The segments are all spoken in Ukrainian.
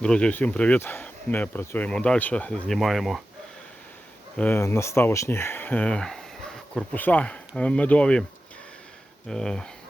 Друзі, всім привіт! Ми працюємо далі, знімаємо е, наставочні е, корпуса е, медові.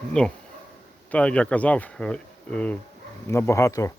Ну, так як я казав, набагато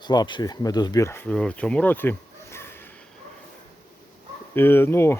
слабший медозбір в цьому році. І, ну,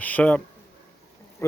ще,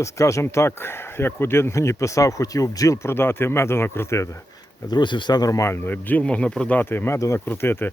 скажімо так, як один мені писав, хотів бджіл продати, меду накрутити. Друзі, все нормально. І бджіл можна продати, і меду накрутити.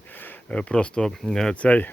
Е, Просто е, цей,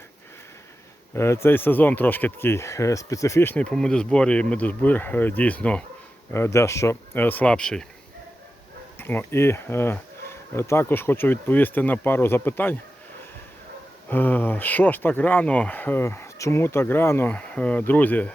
е, цей сезон трошки такий специфічний по медозборі, і медозбір дійсно дещо слабший. О, І також хочу відповісти на пару запитань. Що ж так рано? Чому так рано? Друзі,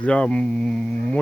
для м-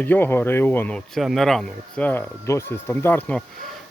мого району це не рано, це досить стандартно,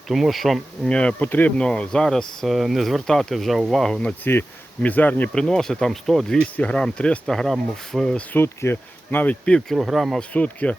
тому що е, потрібно зараз е, не звертати вже увагу на ці мізерні приноси, там 100, 200 грам, 300 грам в сутки, навіть пів кілограма в сутки.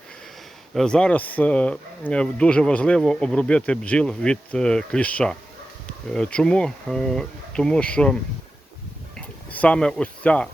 Е, Зараз дуже важливо обробити бджіл від кліща. Чому? Тому що саме ось ця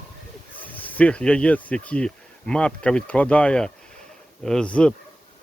з цих яєць, які матка відкладає з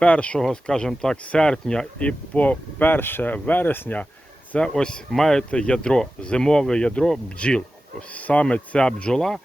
1, скажімо так, серпня і по 1 вересня, це ось маєте ядро, зимове ядро бджіл. Саме ця бджола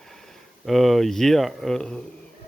е, є е,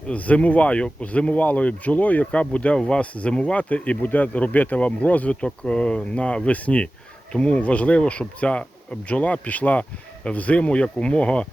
зимовою, зимувалою бджолою, яка буде у вас зимувати і буде робити вам розвиток е, на весні. Тому важливо, щоб ця бджола пішла в зиму якомога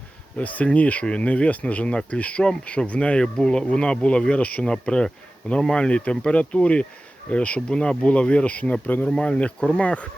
сильнішою, не виснажена кліщом, щоб в неї було, вона була вирощена при нормальній температурі, е, щоб вона була вирощена при нормальних кормах.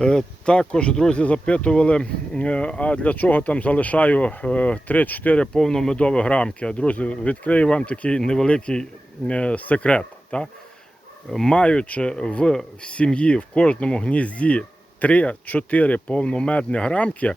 Е, Також, друзі, запитували, е, а для чого там залишаю е, 3-4 повномедових грамки. Друзі, відкрию вам такий невеликий секрет. Та? Маючи в сім'ї в кожному гнізді 3-4 повномедні грамки,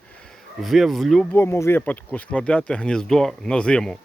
ви в будь-якому випадку складете гніздо на зиму.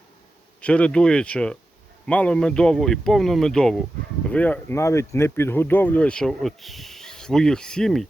Чередуючи маломедову і повну медову, ви навіть не підгодовлюючи от своїх сімей,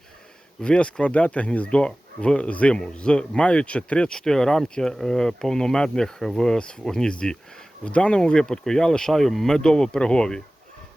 ви складете гніздо в зиму, з, маючи 3-4 рамки е, повномедних в гнізді. В даному випадку я лишаю медово-пергові.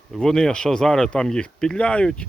Вони ще зараз там їх підляють.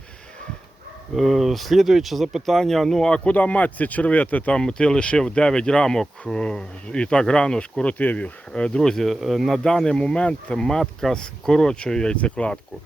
Е, Слідуюче запитання: ну а куди матці червити? Там ти лишив 9 рамок е, і так рано скоротив їх. Е, Друзі, на даний момент матка скорочує яйцекладку.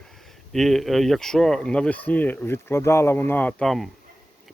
І якщо навесні відкладала вона там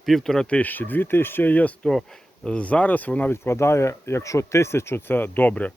півтора тисячі, дві тисячі яєць, то зараз вона відкладає, якщо тисячу, це добре.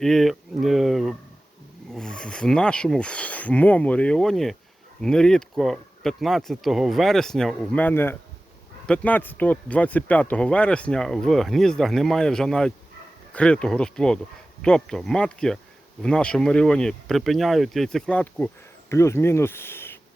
І в нашому, в моєму регіоні нерідко 15 вересня в мене 15-25 вересня в гніздах немає вже навіть критого розплоду. Тобто матки в нашому регіоні припиняють яйцекладку плюс-мінус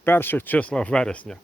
перших числах вересня.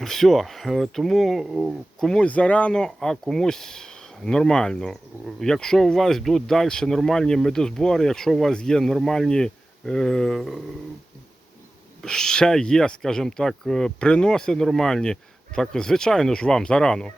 Все. Е, Тому е, комусь зарано, а комусь нормально. Якщо у вас йдуть далі нормальні медозбори, якщо у вас є нормальні, е, ще є, скажімо так, е, приноси нормальні, так звичайно ж вам зарано.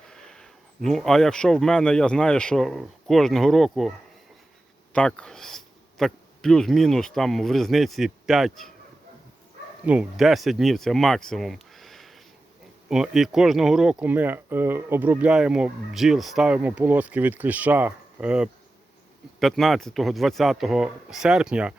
Ну, а якщо в мене, я знаю, що кожного року так, так плюс-мінус там в різниці 5, ну, 10 днів це максимум. І кожного року ми е, обробляємо бджіл, ставимо полоски від кліща е, 15-20 серпня.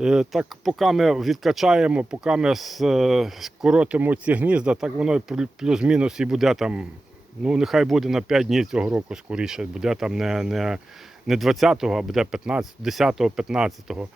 Е, так поки ми відкачаємо, поки ми е, скоротимо ці гнізда, так воно плюс-мінус і буде там. Ну, нехай буде на 5 днів цього року скоріше, буде там не, не, не 20-го, а буде 15, 10-го, 15-го.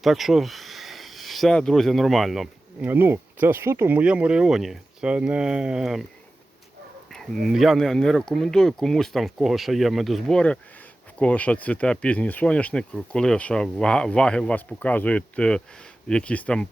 Так що все, друзі, нормально. Ну, це суто в моєму районі. Це не. Я не, не рекомендую комусь там, в кого ще є медозбори, кого ще цвіте пізній соняшник, коли ще ваги у вас показують е, якісь там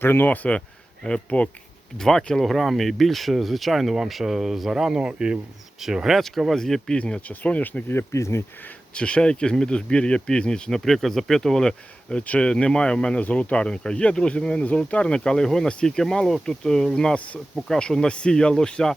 приноси е, по 2 кілограми і більше. Звичайно, вам ще зарано. І чи гречка у вас є пізня, чи соняшник є пізній, чи ще якийсь медозбір є пізній. Наприклад, запитували, е, чи немає в мене золотарника. Є, друзі, в мене золотарник, але його настільки мало. Тут в нас поки що насіялося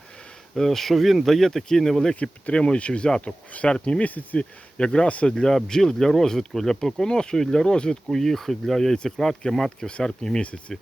що він дає такий невеликий підтримуючий взяток в серпні місяці, якраз для бджіл, для розвитку, для пилконосу і для розвитку їх для яйцекладки, матки в серпні місяці.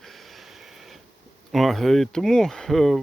Е, Тому, е,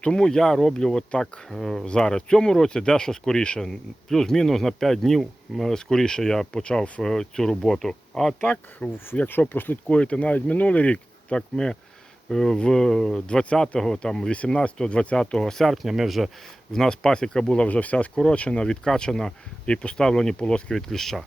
тому я роблю от так е, зараз. В цьому році дещо скоріше, плюс-мінус на 5 днів е, скоріше я почав е, цю роботу. А так, якщо прослідкуєте навіть минулий рік, так ми е, в 20-го, там 18-20 серпня ми вже в нас пасіка була вже вся скорочена, відкачана і поставлені полоски від кліща.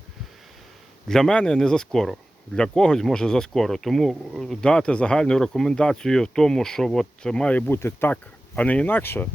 Для мене не заскоро. Для когось може заскоро. Тому е, дати загальну рекомендацію в тому, що от має бути так, а не інакше,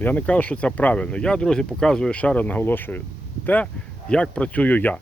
я не кажу, що це правильно. Я, друзі, показую ще раз наголошую те, як працюю я.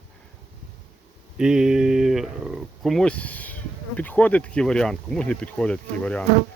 І е, комусь підходить такий варіант, комусь не підходить такий варіант.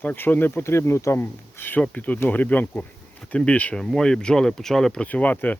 Так що не потрібно там все під одну гребенку. Тим більше, мої бджоли почали працювати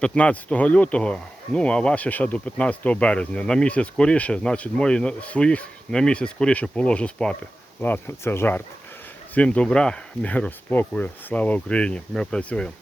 15 лютого, ну а ваші ще до 15 березня. На місяць скоріше, значить, мої своїх на місяць скоріше положу спати. Ладно, це жарт. Всім добра, миру, спокою, слава Україні. Ми працюємо.